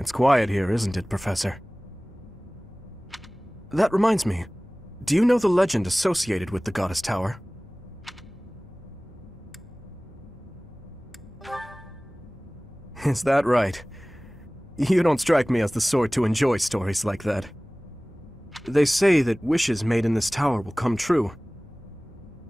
It's quiet here, isn't it, Professor? That reminds me. Do you know the legend associated with the Goddess Tower? Is that right? You don't strike me as the sort to enjoy stories like that. They say that wishes made in this tower will come true.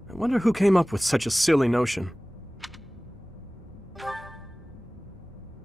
I wonder who came up with such a silly notion.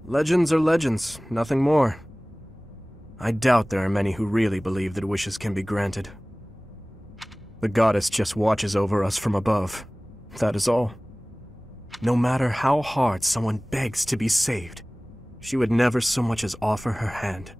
Legends are legends, nothing more. I doubt there are many who really believe that wishes can be granted. The goddess just watches over us from above. That is all. No matter how hard someone begs to be saved, she would never so much as offer her hand.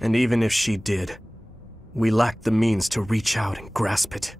And even if she did, we lack the means to reach out and grasp it.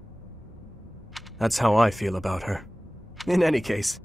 That's how I feel about her. In any case,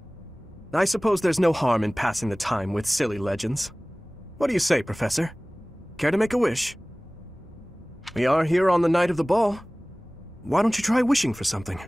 I suppose there's no harm in passing the time with silly legends. What do you say, Professor? Care to make a wish? We are here on the night of the ball. Why don't you try wishing for something?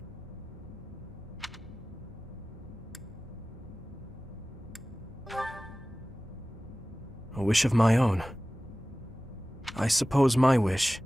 A wish of my own. I suppose my wish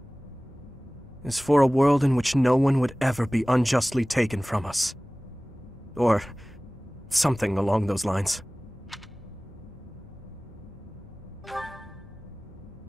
is for a world in which no one would ever be unjustly taken from us. Or something along those lines.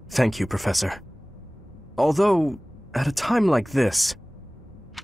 Thank you, Professor. Although, at a time like this,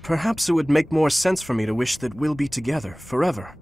perhaps it would make more sense for me to wish that we'll be together forever.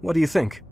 What do you think?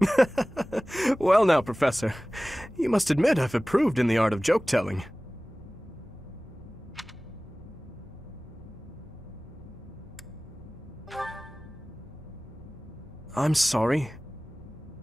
well now, Professor. You must admit I've improved in the art of joke-telling. I'm sorry.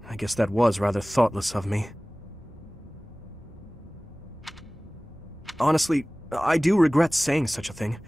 I guess that was rather thoughtless of me. Honestly, I do regret saying such a thing.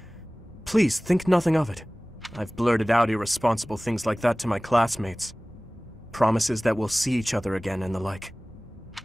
Please, think nothing of it. I've blurted out irresponsible things like that to my classmates. Promises that we'll see each other again and the like.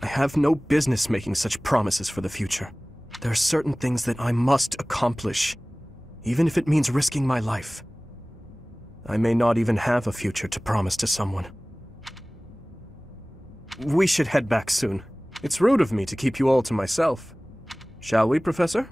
I have no business making such promises for the future. There are certain things that I must accomplish, even if it means risking my life. I may not even have a future to promise to someone. We should head back soon. It's rude of me to keep you all to myself. Shall we, Professor?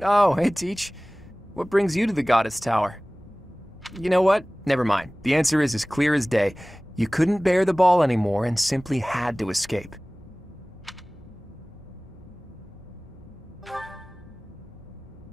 Oh, hey, Teach. What brings you to the Goddess Tower? You know what? Never mind. The answer is as clear as day. You couldn't bear the ball anymore and simply had to escape.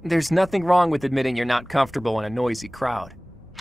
There's nothing wrong with admitting you're not comfortable in a noisy crowd.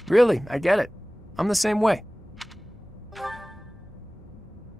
Really, I get it. I'm the same way.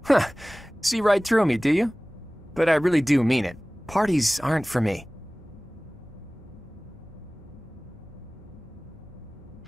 Huh, see right through me, do you? But I really do mean it. Parties aren't for me.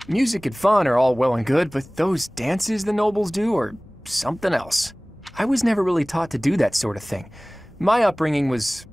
Music and fun are all well and good, but those dances the nobles do are something else. I was never really taught to do that sort of thing. My upbringing was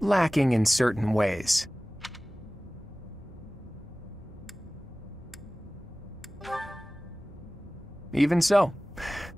lacking in certain ways. Even so,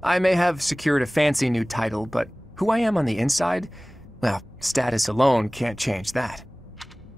I may have secured a fancy new title, but who I am on the inside? Well, status alone can't change that.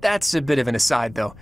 That's a bit of an aside, though.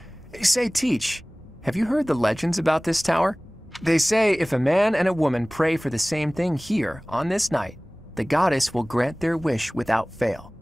Say, Teach, have you heard the legends about this tower? They say if a man and a woman pray for the same thing here on this night, the goddess will grant their wish without fail.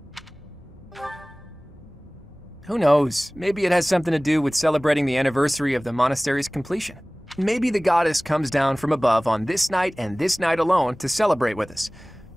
Who knows? Maybe it has something to do with celebrating the anniversary of the monastery's completion. Maybe the goddess comes down from above on this night and this night alone to celebrate with us.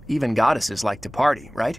Even goddesses like to party, right?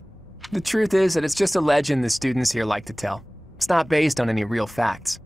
The truth is that it's just a legend the students here like to tell. It's not based on any real facts.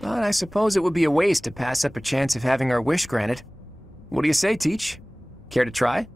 But I suppose it would be a waste to pass up a chance of having our wish granted. What do you say, Teach? Care to try?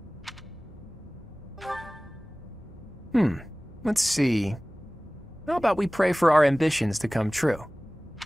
Hmm, let's see. How about we pray for our ambitions to come true?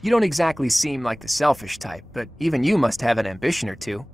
You don't exactly seem like the selfish type, but even you must have an ambition or two.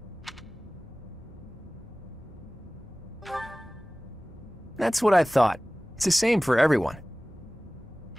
That's what I thought. It's the same for everyone.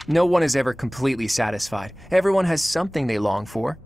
No one is ever completely satisfied. Everyone has something they long for.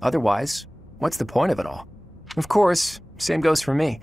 Otherwise, what's the point of it all? Of course, same goes for me.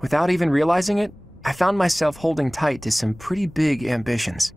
Without even realizing it, I found myself holding tight to some pretty big ambitions.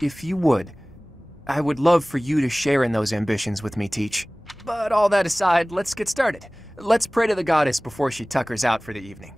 If you would, I would love for you to share in those ambitions with me, Teach. But all that aside, let's get started. Let's pray to the goddess before she tuckers out for the evening.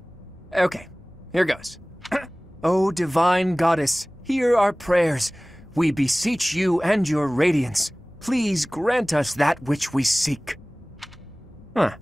Okay, here goes. o divine goddess, hear our prayers. We beseech you and your radiance. Please grant us that which we seek. Huh.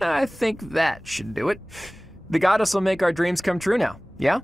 I think that should do it. The goddess will make our dreams come true now, yeah?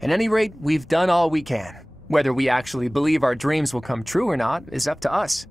At any rate, we've done all we can. Whether we actually believe our dreams will come true or not is up to us.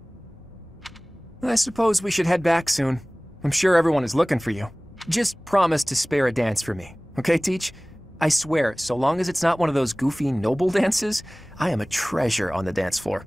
I suppose we should head back soon. I'm sure everyone is looking for you. Just promise to spare a dance for me, okay, Teach? I swear, so long as it's not one of those goofy noble dances, I am a treasure on the dance floor.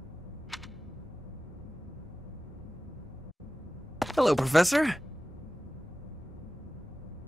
Hello, Professor.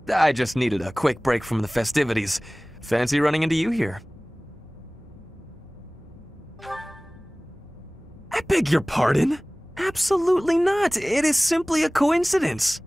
I just needed a quick break from the festivities. Fancy running into you here. Beg your pardon? Absolutely not. It is simply a coincidence.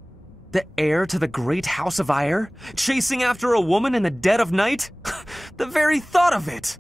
The heir to the great house of Aegir, chasing after a woman in the dead of night? the very thought of it!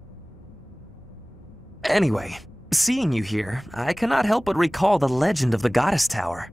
Anyway, seeing you here, I cannot help but recall the legend of the Goddess Tower.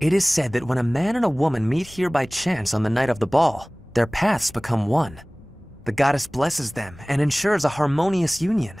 It is said that when a man and a woman meet here by chance on the night of the ball, their paths become one. The goddess blesses them and ensures a harmonious union.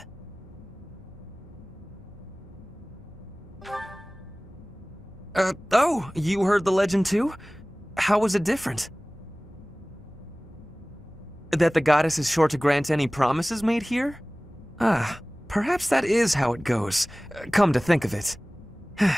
Uh, oh, you heard the legend too? How was it different? That the goddess is sure to grant any promises made here? Ah, perhaps that is how it goes, come to think of it.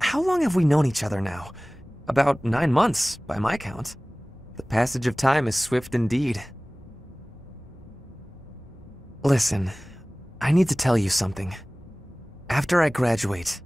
How long have we known each other now? About nine months, by my count. The passage of time is swift indeed. Listen, I need to tell you something. After I graduate,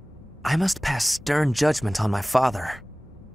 I must pass stern judgment on my father.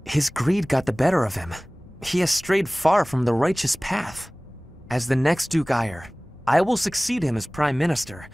His greed got the better of him. He has strayed far from the righteous path. As the next Duke Aegir, I will succeed him as Prime Minister,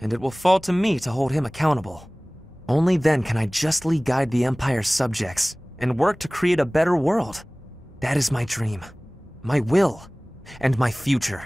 and it will fall to me to hold him accountable. Only then can I justly guide the Empire's subjects and work to create a better world. That is my dream, my will, and my future.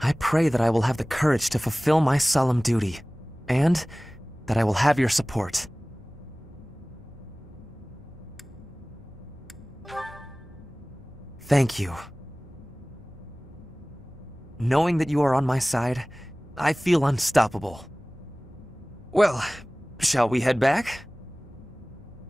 I pray that I will have the courage to fulfill my solemn duty, and that I will have your support. Thank you. Knowing that you are on my side, I feel unstoppable. Well, Shall we head back?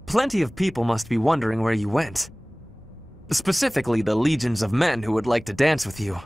Plenty of people must be wondering where you went. Specifically, the legions of men who would like to dance with you.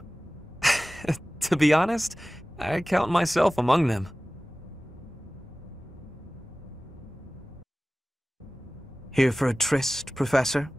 to be honest, I count myself among them. Here for a tryst, Professor?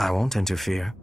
I won't interfere.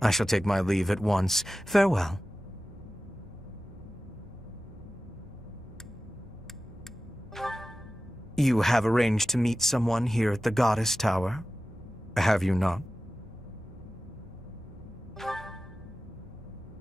I shall take my leave at once. Farewell. You have arranged to meet someone here at the Goddess Tower, have you not?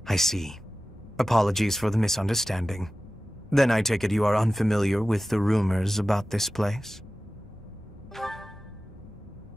I see. Apologies for the misunderstanding. Then I take it you are unfamiliar with the rumors about this place?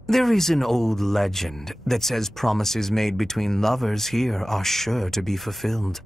There is an old legend that says promises made between lovers here are sure to be fulfilled.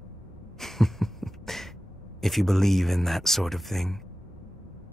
if you believe in that sort of thing.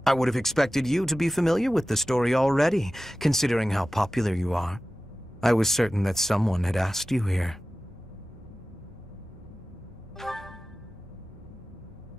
I would have expected you to be familiar with the story already, considering how popular you are. I was certain that someone had asked you here.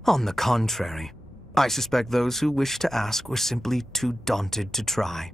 On the contrary, I suspect those who wished to ask were simply too daunted to try.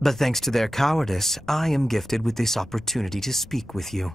But thanks to their cowardice, I am gifted with this opportunity to speak with you.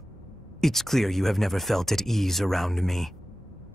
It's clear you have never felt at ease around me,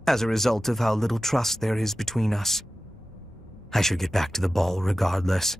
as a result of how little trust there is between us. I should get back to the ball regardless.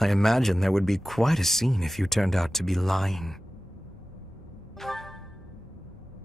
I imagine there would be quite a scene if you turned out to be lying.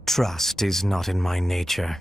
Trust is not in my nature.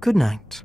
Good night.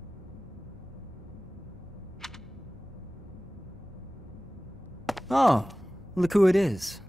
Oh, look who it is.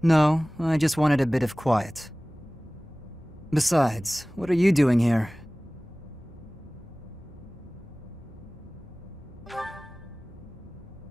No, I just wanted a bit of quiet. Besides, what are you doing here?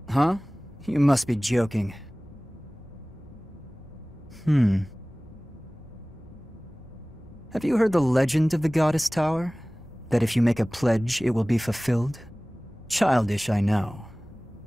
Huh? You must be joking. Hmm. Have you heard the legend of the Goddess Tower? That if you make a pledge, it will be fulfilled? Childish, I know.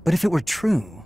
But if it were true,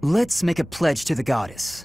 let's make a pledge to the Goddess.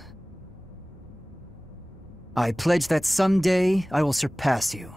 I pledge that someday I will surpass you.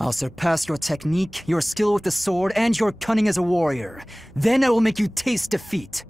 I'll surpass your technique, your skill with the sword, and your cunning as a warrior. Then I will make you taste defeat.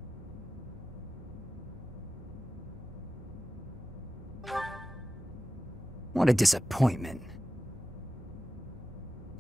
What a disappointment.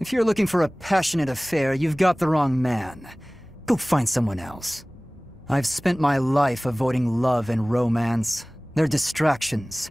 If you're looking for a passionate affair, you've got the wrong man. Go find someone else. I've spent my life avoiding love and romance. They're distractions.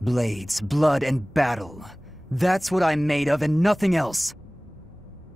Blades, blood, and battle. That's what I'm made of and nothing else.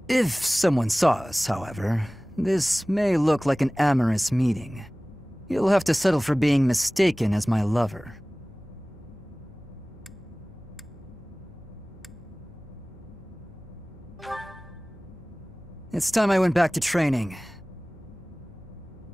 If someone saw us, however, this may look like an amorous meeting. You'll have to settle for being mistaken as my lover. It's time I went back to training.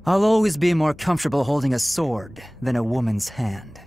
I'll always be more comfortable holding a sword than a woman's hand.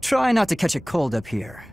Try not to catch a cold up here.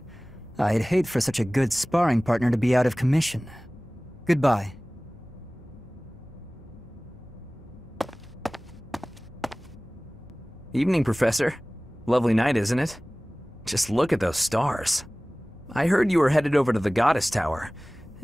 I'd hate for such a good sparring partner to be out of commission. Goodbye. Evening, Professor. Lovely night, isn't it? Just look at those stars. I heard you were headed over to the Goddess Tower,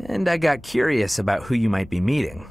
and I got curious about who you might be meeting.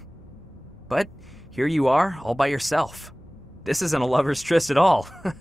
But here you are, all by yourself. This isn't a lover's tryst at all.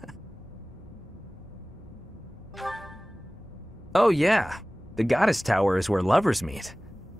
oh, yeah. The Goddess Tower is where lovers meet.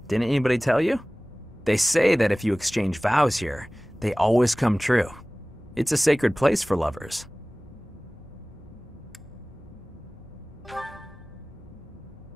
Didn't anybody tell you? They say that if you exchange vows here, they always come true. It's a sacred place for lovers.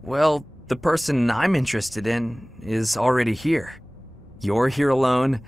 Well, the person I'm interested in is already here. You're here alone,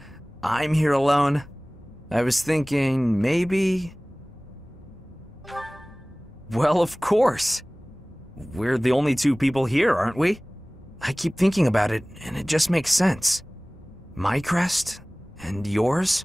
I'm here alone. I was thinking maybe. Well, of course. We're the only two people here, aren't we? I keep thinking about it, and it just makes sense. My crest and yours?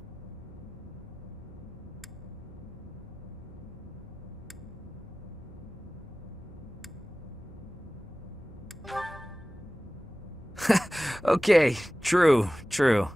Okay, true, true.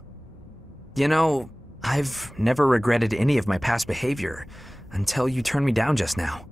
You know, I've never regretted any of my past behavior until you turned me down just now.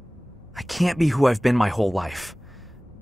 I can't be who I've been my whole life.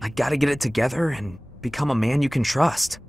I gotta get it together and become a man you can trust.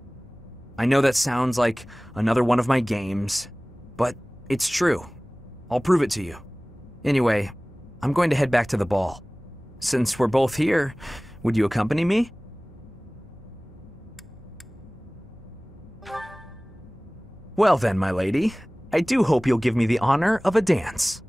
I know that sounds like another one of my games, but it's true. I'll prove it to you. Anyway, I'm going to head back to the ball. Since we're both here, would you accompany me? Well then, my lady, I do hope you'll give me the honor of a dance.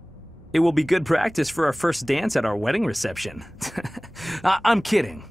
It will be good practice for our first dance at our wedding reception. I- I'm kidding.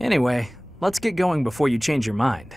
Anyway, let's get going before you change your mind.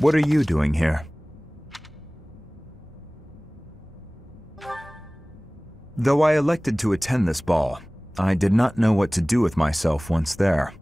What are you doing here? Though I elected to attend this ball, I did not know what to do with myself once there.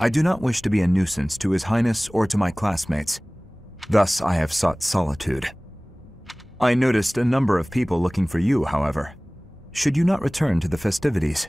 I do not wish to be a nuisance to His Highness or to my classmates. Thus, I have sought solitude. I noticed a number of people looking for you, however. Should you not return to the festivities?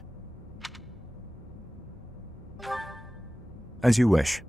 As you wish.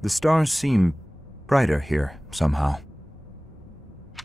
The stars seem brighter here, somehow.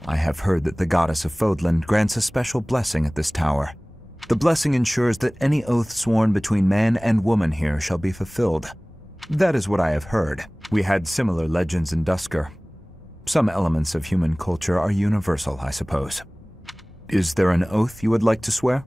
I have heard that the goddess of Fodlan grants a special blessing at this tower. The blessing ensures that any oath sworn between man and woman here shall be fulfilled. That is what I have heard. We had similar legends in Duscur. Some elements of human culture are universal, I suppose. Is there an oath you would like to swear?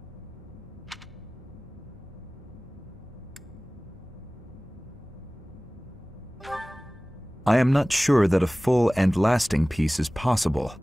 I am not sure that a full and lasting peace is possible.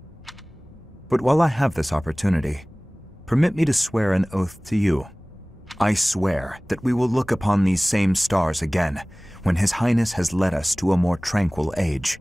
But while I have this opportunity, permit me to swear an oath to you. I swear that we will look upon these same stars again when His Highness has led us to a more tranquil age.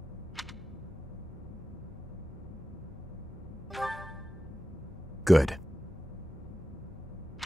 Good.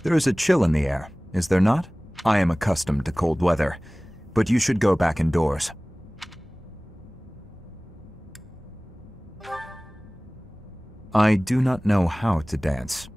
There is a chill in the air, is there not? I am accustomed to cold weather, but you should go back indoors. I do not know how to dance.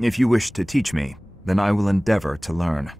If you wish to teach me, then I will endeavor to learn.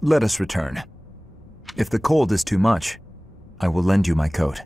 Let us return. If the cold is too much, I will lend you my coat.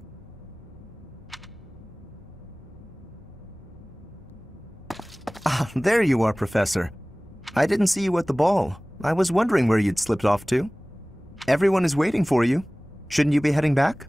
Ah, there you are, Professor. I didn't see you at the ball. I was wondering where you'd slipped off to. Everyone is waiting for you. Shouldn't you be heading back?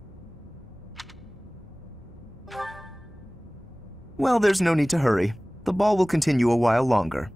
Well, there's no need to hurry. The ball will continue a while longer.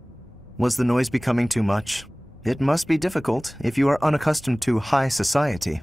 Was the noise becoming too much? It must be difficult if you are unaccustomed to high society.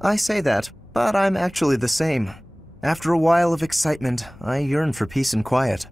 I say that, but I'm actually the same. After a while of excitement, I yearn for peace and quiet.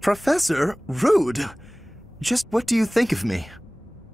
Professor, rude! Just what do you think of me?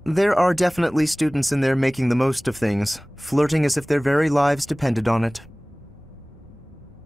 There are definitely students in there making the most of things, flirting as if their very lives depended on it.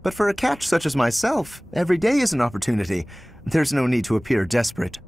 But for a catch such as myself, every day is an opportunity. There's no need to appear desperate.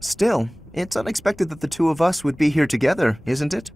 Still, it's unexpected that the two of us would be here together, isn't it?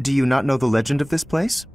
Do you not know the legend of this place?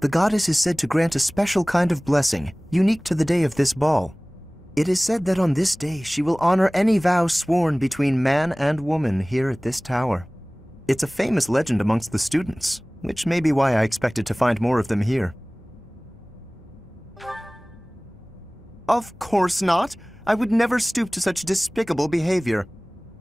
The goddess is said to grant a special kind of blessing, unique to the day of this ball. It is said that on this day she will honor any vow sworn between man and woman here at this tower. It's a famous legend amongst the students, which may be why I expected to find more of them here. Of course not. I would never stoop to such despicable behavior.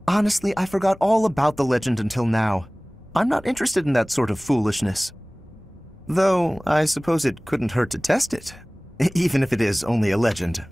Honestly, I forgot all about the legend until now. I'm not interested in that sort of foolishness. Though, I suppose it couldn't hurt to test it, even if it is only a legend.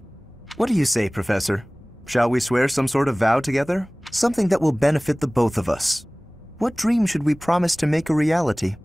What do you say, Professor? Shall we swear some sort of vow together? Something that will benefit the both of us. What dream should we promise to make a reality?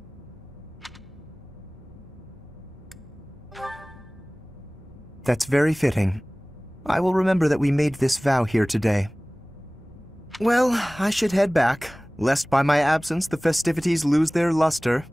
That's very fitting. I will remember that we made this vow here today. Well, I should head back, lest by my absence the festivities lose their luster.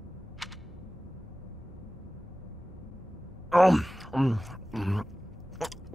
Um, um, um,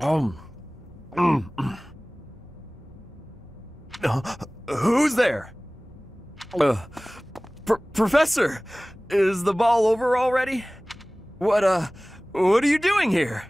um, um. Uh, who's there? Uh, pr Professor, is the ball over already? What, uh, what are you doing here?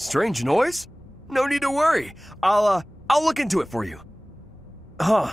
Strange noise? No need to worry. I'll, uh, I'll look into it for you. Huh.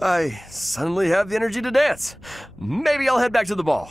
I suddenly have the energy to dance. Maybe I'll head back to the ball.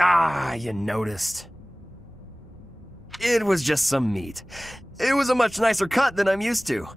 Ah, you noticed. It was just some meat. It was a much nicer cut than I'm used to.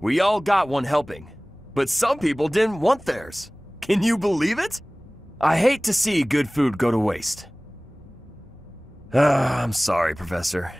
We all got one helping, but some people didn't want theirs. Can you believe it? I hate to see good food go to waste. Ah, I'm sorry, Professor.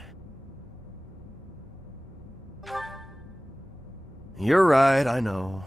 You're right, I know.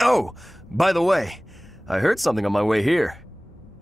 Oh, by the way, I heard something on my way here.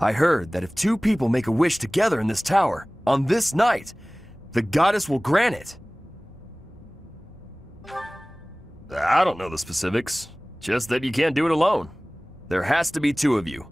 I heard that if two people make a wish together in this tower, on this night, the goddess will grant it. I don't know the specifics, just that you can't do it alone. There has to be two of you.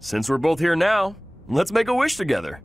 Since we're both here now, let's make a wish together.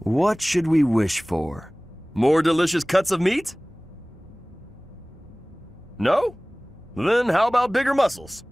What should we wish for? More delicious cuts of meat? No? Then how about bigger muscles?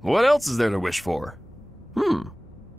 What else is there to wish for? Hmm,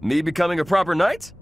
me becoming a proper knight?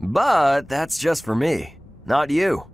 But that's just for me, not you.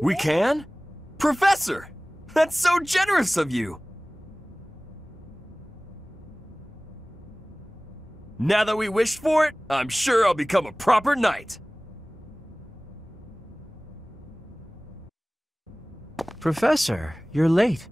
We can? Professor! That's so generous of you! Now that we wished for it, I'm sure I'll become a proper knight. Professor, you're late.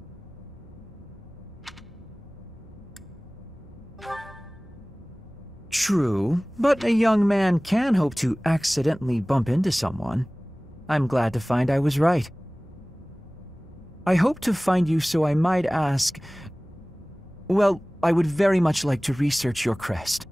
True, but a young man can hope to accidentally bump into someone. I'm glad to find I was right. I hope to find you so I might ask... Well, I would very much like to research your crest.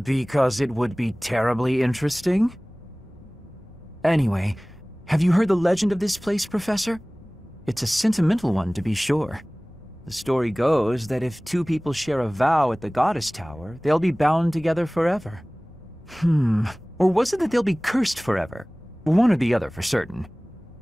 Because it would be terribly interesting? Anyway, have you heard the legend of this place, Professor? It's a sentimental one, to be sure. The story goes that if two people share a vow at the Goddess Tower, they'll be bound together forever. Hmm. Or was it that they'll be cursed forever? One or the other for certain.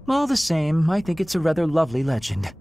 All the same, I think it's a rather lovely legend.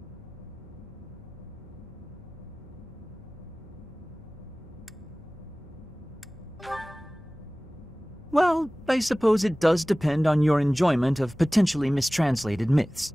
Well, I suppose it does depend on your enjoyment of potentially mistranslated myths.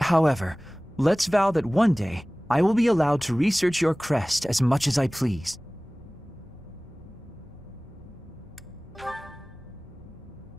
However, let's vow that one day I will be allowed to research your crest as much as I please.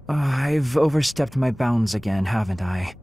I've overstepped my bounds again, haven't I?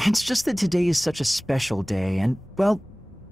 It's just that today is such a special day, and, well,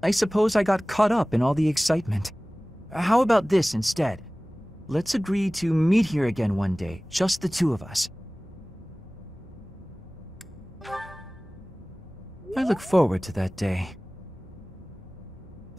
I suppose I got caught up in all the excitement. How about this instead? Let's agree to meet here again one day, just the two of us. I look forward to that day.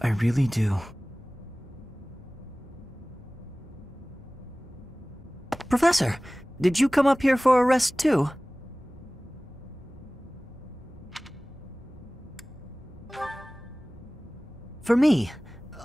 I really do. Professor, did you come up here for a rest too? For me?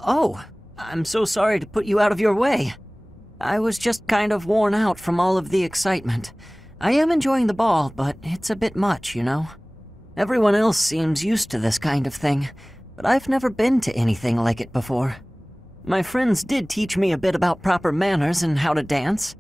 Oh, I'm so sorry to put you out of your way. I was just kind of worn out from all of the excitement. I am enjoying the ball, but it's a bit much, you know? Everyone else seems used to this kind of thing, but I've never been to anything like it before. My friends did teach me a bit about proper manners and how to dance,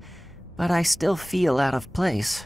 but I still feel out of place.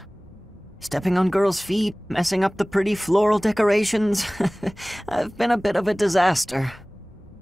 Stepping on girls' feet, messing up the pretty floral decorations. I've been a bit of a disaster.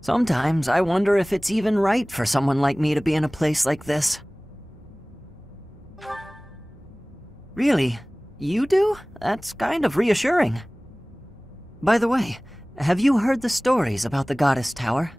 Sometimes I wonder if it's even right for someone like me to be in a place like this. Really? You do? That's kind of reassuring. By the way, have you heard the stories about the Goddess Tower?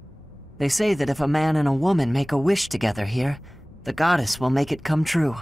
They say that if a man and a woman make a wish together here, the goddess will make it come true.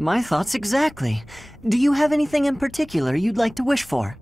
My thoughts exactly. Do you have anything in particular you'd like to wish for?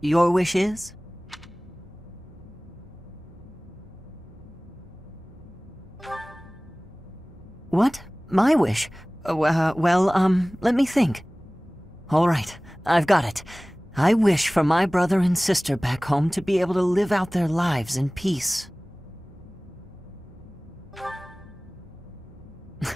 Your wish is? What? My wish? Uh, well, um, let me think. All right, I've got it. I wish for my brother and sister back home to be able to live out their lives in peace.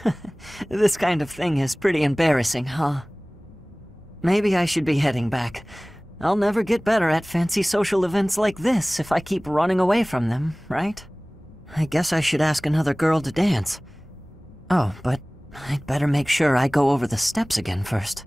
this kind of thing is pretty embarrassing, huh? Maybe I should be heading back. I'll never get better at fancy social events like this if I keep running away from them, right? I guess I should ask another girl to dance. Oh, but I'd better make sure I go over the steps again first.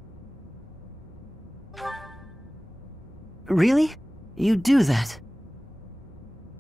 Really? You do that?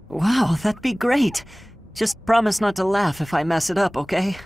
Wow, that'd be great. Just promise not to laugh if I mess it up, okay?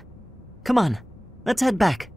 Come on, let's head back.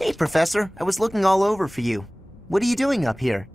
Hey, Professor. I was looking all over for you. What are you doing up here?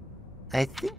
I think...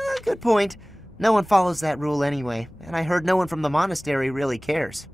Ah, good point. No one follows that rule anyway, and I heard no one from the monastery really cares.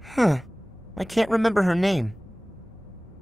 Huh. I can't remember her name.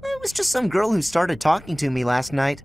It was just some girl who started talking to me last night.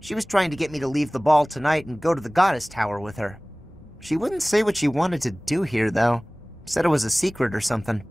She was trying to get me to leave the ball tonight and go to the Goddess Tower with her. She wouldn't say what she wanted to do here, though. Said it was a secret or something.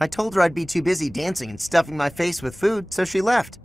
I told her I'd be too busy dancing and stuffing my face with food, so she left.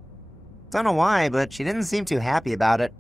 Don't know why, but she didn't seem too happy about it.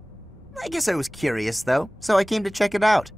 I guess I was curious, though, so I came to check it out.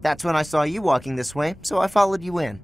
That's when I saw you walking this way, so I followed you in.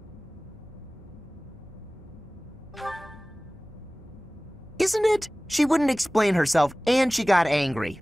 Isn't it? She wouldn't explain herself, and she got angry.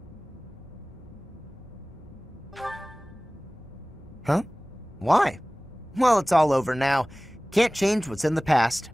Huh? Why? Well, it's all over now. Can't change what's in the past.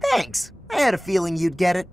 Thanks. I had a feeling you'd get it.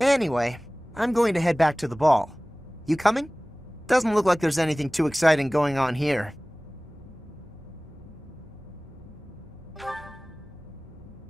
Anyway, I'm going to head back to the ball. You coming? Doesn't look like there's anything too exciting going on here.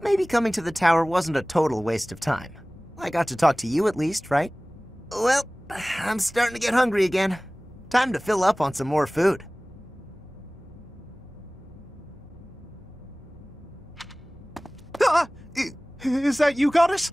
maybe coming to the tower wasn't a total waste of time. I got to talk to you at least, right? Well, I'm starting to get hungry again. Time to fill up on some more food. Ah! Is that you, Goddess?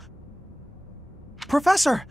Professor!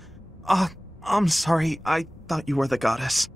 Uh, I'm sorry, I thought you were the Goddess.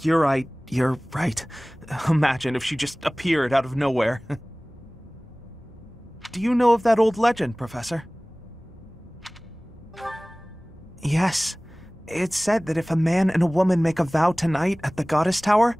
You're right. You're right. Imagine if she just appeared out of nowhere. Do you know of that old legend, Professor? Yes. It's said that if a man and a woman make a vow tonight at the Goddess Tower,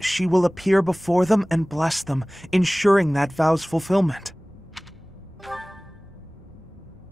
she will appear before them and bless them, ensuring that vow's fulfillment.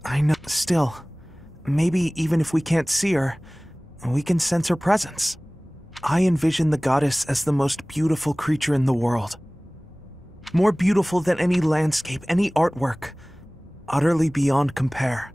I know. Still, maybe even if we can't see her, we can sense her presence. I envision the goddess as the most beautiful creature in the world. More beautiful than any landscape, any artwork. Utterly beyond compare.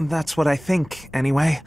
That's what I think, anyway.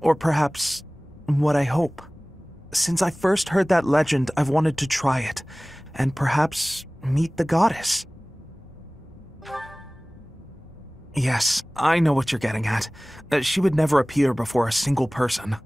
Or perhaps what I hope. Since I first heard that legend, I've wanted to try it, and perhaps meet the goddess. Yes, I know what you're getting at. Uh, She would never appear before a single person.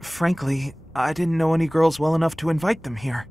Frankly, I didn't know any girls well enough to invite them here.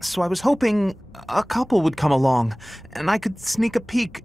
So I was hoping a couple would come along, and I could sneak a peek.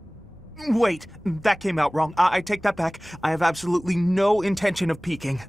Wait, that came out wrong. I, I take that back. I have absolutely no intention of peeking.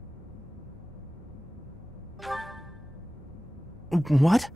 What?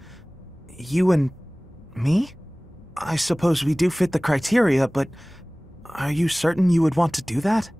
You and me? I suppose we do fit the criteria, but are you certain you would want to do that?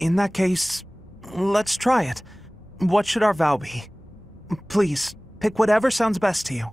In that case, let's try it. What should our vow be? Please, pick whatever sounds best to you.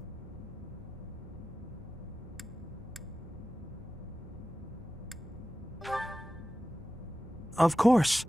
Of course.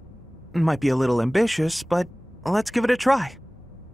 Might be a little ambitious, but let's give it a try.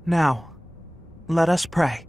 Now, let us pray.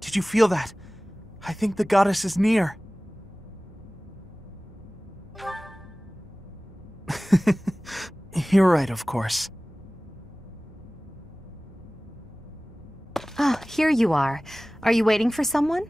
Did you feel that? I think the goddess is near. You're right, of course. Ah, here you are. Are you waiting for someone?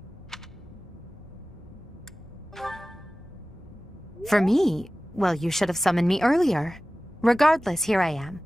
For me? Well, you should have summoned me earlier. Regardless, here I am.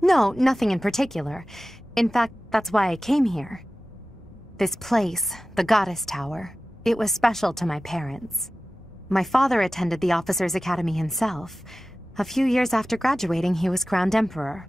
No, nothing in particular. In fact, that's why I came here. This place, the Goddess Tower, it was special to my parents. My father attended the Officers' Academy himself. A few years after graduating, he was crowned emperor.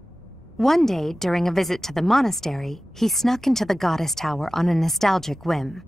One day, during a visit to the monastery, he snuck into the Goddess Tower on a nostalgic whim.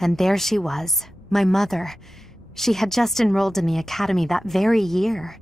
And there she was, my mother. She had just enrolled in the academy that very year.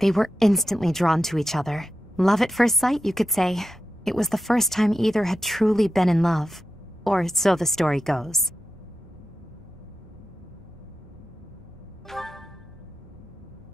They were instantly drawn to each other. Love at first sight, you could say. It was the first time either had truly been in love. Or so the story goes.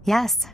Yes.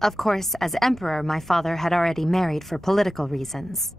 Of course, as emperor, my father had already married for political reasons.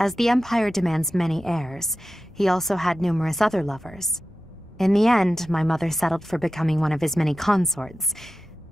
As the empire demands many heirs, he also had numerous other lovers. In the end, my mother settled for becoming one of his many consorts,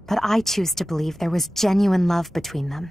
but I choose to believe there was genuine love between them.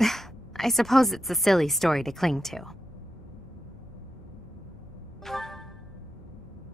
I suppose it's a silly story to cling to.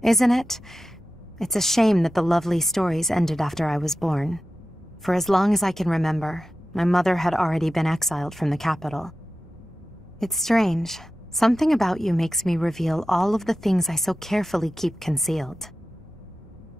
Isn't it? It's a shame that the lovely stories ended after I was born. For as long as I can remember, my mother had already been exiled from the capital. It's strange. Something about you makes me reveal all of the things I so carefully keep concealed.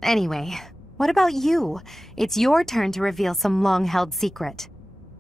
Anyway, what about you? It's your turn to reveal some long held secret.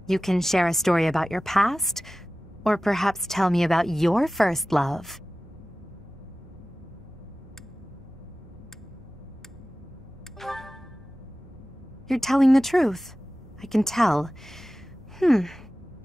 You can share a story about your past, or perhaps tell me about your first love. You're telling the truth. I can tell. Hmm.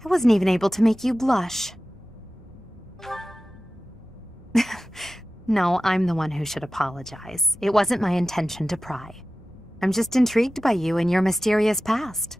I wasn't even able to make you blush. no, I'm the one who should apologize. It wasn't my intention to pry. I'm just intrigued by you and your mysterious past.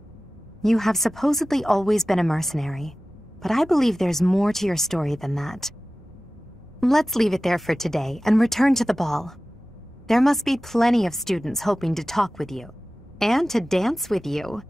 You have supposedly always been a mercenary, but I believe there's more to your story than that. Let's leave it there for today and return to the ball. There must be plenty of students hoping to talk with you and to dance with you.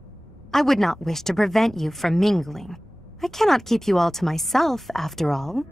I would not wish to prevent you from mingling. I cannot keep you all to myself, after all.